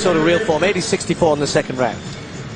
sort of real form. 80-64 in the second round.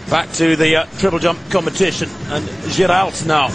Back to the uh, triple jump competition and Giralt now.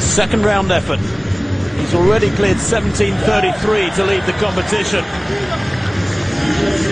Second round effort. He's already cleared 17.33 to lead the competition.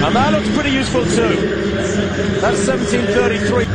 And that looks pretty useful too. That's 17.33.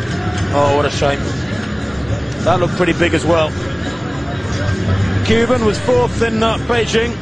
Oh, what a shame. That looked pretty big as well. Cuban was fourth in uh, Beijing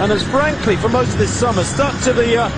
and has frankly for most of this summer stuck to the uh,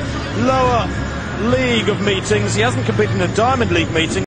lower league of meetings. He hasn't competed in a Diamond League meeting.